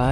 ไป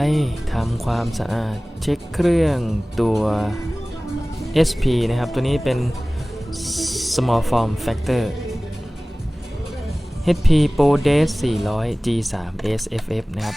ทำความสะอาดเช็คเครื่องตัว SP นะครับ ตัวนี้เป็น small form factor HP Pro Dash 400 G3 SFF นะครับ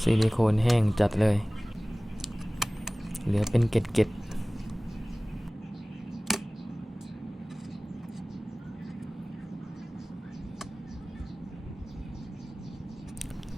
ซิลิโคนแห้งจัดเลย เหลือเป็นเกล็ดเกล็ด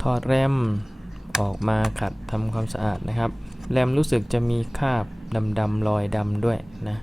ถอดแรมออกมาขัดทำความสะอาดนะครับ แรมรู้สึกจะมีคราบดำๆรอยดำด้วยนะ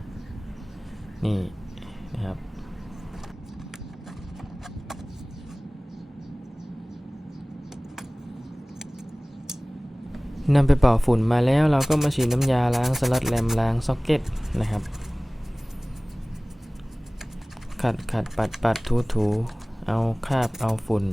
นี่นะครับ นำไปเป่าฝุ่นมาแล้วเราก็มาฉีดน้ำยาล้างสลัดแรมล้างซ็อกเก็ตนะครับ ขัดขัดปัดปัดถูถูเอาคราบเอาฝุ่น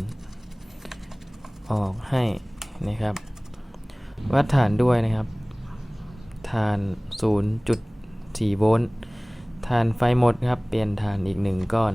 ออกให้นะครับ วัดฐานด้วยนะครับ ฐาน 0.4 โวลต์ฐานไฟหมดครับ เปลี่ยนฐานอีกหนึ่งก้อน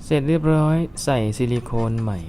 เส ร็จเรียบร้อยใส่ซิลิโคนใหม่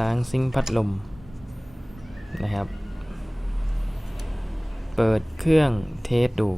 ล้างซิงค์พัดลมนะครับ เปิดเครื่องเทสดู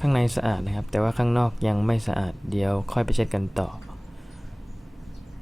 ข้างในสะอาดนะครับ แต่ว่าข้างนอกยังไม่สะอาด เดี๋ยวค่อยไปเช็ดกันต่อ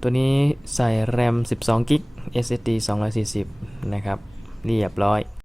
ตัวนี้ใส่แรม 12 กิก SSD 240 นะครับ เรียบร้อย